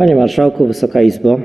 Panie Marszałku, Wysoka Izbo,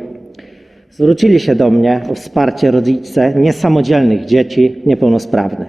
zwrócili się do mnie o wsparcie rodzice niesamodzielnych dzieci niepełnosprawnych.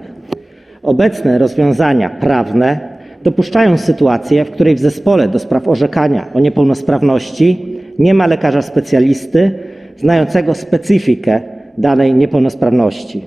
Obecne rozwiązania prawne dopuszczają sytuację, w której w zespole do spraw orzekania o niepełnosprawności nie ma lekarza specjalisty znającego specyfikę danej niepełnosprawności.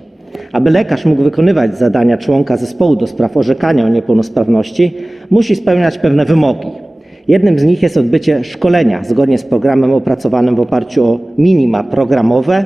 Aby lekarz mógł wykonywać zadania członka zespołu do spraw orzekania o niepełnosprawności, musi spełniać pewne wymogi. Jednym z nich jest odbycie szkolenia zgodnie z programem opracowanym w oparciu o minima programowe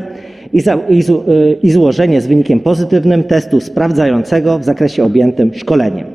i, za, i, z, i złożenie z wynikiem pozytywnym testu sprawdzającego w zakresie objętym szkoleniem.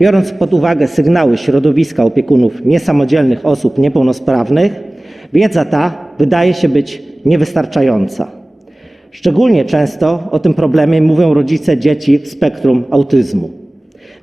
Biorąc pod uwagę sygnały środowiska opiekunów niesamodzielnych osób niepełnosprawnych, wiedza ta wydaje się być niewystarczająca. Szczególnie często o tym problemie mówią rodzice dzieci w spektrum autyzmu.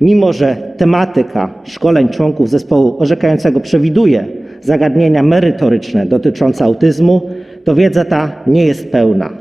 Mimo, że tematyka szkoleń członków zespołu orzekającego przewiduje zagadnienia merytoryczne dotyczące autyzmu, to wiedza ta nie jest pełna.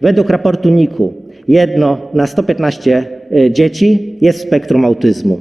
Według raportu NIK-u jedno na 115 y, dzieci jest w spektrum autyzmu.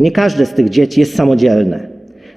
Nie każde z tych dzieci jest samodzielne.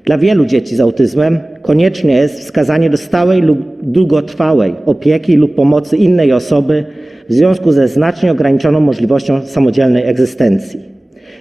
Dla wielu dzieci z autyzmem konieczne jest wskazanie do stałej lub długotrwałej opieki lub pomocy innej osoby w związku ze znacznie ograniczoną możliwością samodzielnej egzystencji.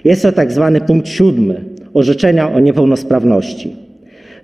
Jest to tak zwany punkt siódmy orzeczenia o niepełnosprawności.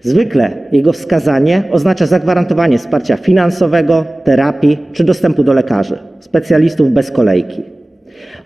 Zwykle jego wskazanie oznacza zagwarantowanie wsparcia finansowego, terapii czy dostępu do lekarzy, specjalistów bez kolejki.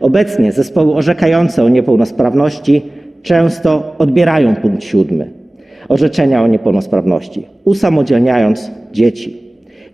Obecnie zespoły orzekające o niepełnosprawności często odbierają punkt siódmy orzeczenia o niepełnosprawności, usamodzielniając dzieci.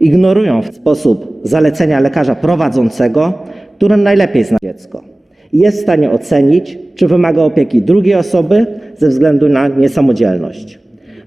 Ignorują w sposób zalecenia lekarza prowadzącego, który najlepiej zna dziecko i jest w stanie ocenić, czy wymaga opieki drugiej osoby ze względu na niesamodzielność.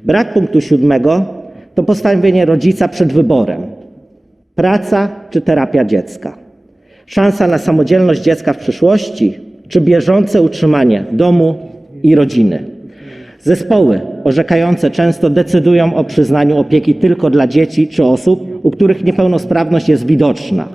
Brak punktu siódmego to postawienie rodzica przed wyborem: praca czy terapia dziecka. Szansa na samodzielność dziecka w przyszłości czy bieżące utrzymanie domu i rodziny. Zespoły orzekające często decydują o przyznaniu opieki tylko dla dzieci czy osób, u których niepełnosprawność jest widoczna.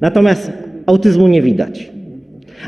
Natomiast autyzmu nie widać.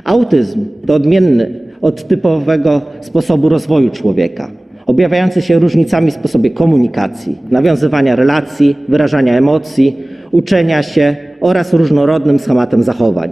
Autyzm to odmienny od typowego sposobu rozwoju człowieka, objawiający się różnicami w sposobie komunikacji, nawiązywania relacji, wyrażania emocji, uczenia się oraz różnorodnym schematem zachowań.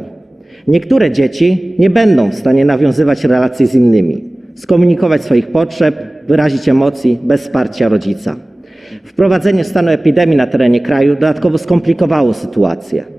Niektóre dzieci nie będą w stanie nawiązywać relacji z innymi, skomunikować swoich potrzeb, wyrazić emocji bez wsparcia rodzica. Wprowadzenie stanu epidemii na terenie kraju dodatkowo skomplikowało sytuację.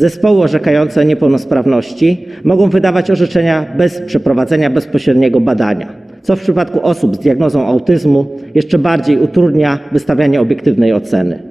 Zespoły orzekające niepełnosprawności mogą wydawać orzeczenia bez przeprowadzenia bezpośredniego badania, co w przypadku osób z diagnozą autyzmu jeszcze bardziej utrudnia wystawianie obiektywnej oceny.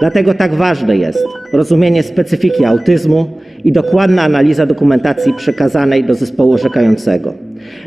Dlatego tak ważne jest rozumienie specyfiki autyzmu i dokładna analiza dokumentacji przekazanej do zespołu orzekającego.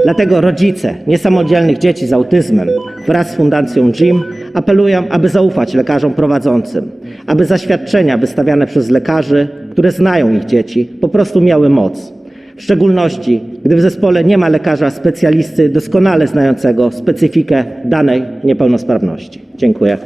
Dlatego rodzice niesamodzielnych dzieci z autyzmem wraz z Fundacją JIM apelują, aby zaufać lekarzom prowadzącym, aby zaświadczenia wystawiane przez lekarzy, które znają ich dzieci, po prostu miały moc. W szczególności, gdy w zespole nie ma lekarza specjalisty doskonale znającego specyfikę danej niepełnosprawności. Dziękuję.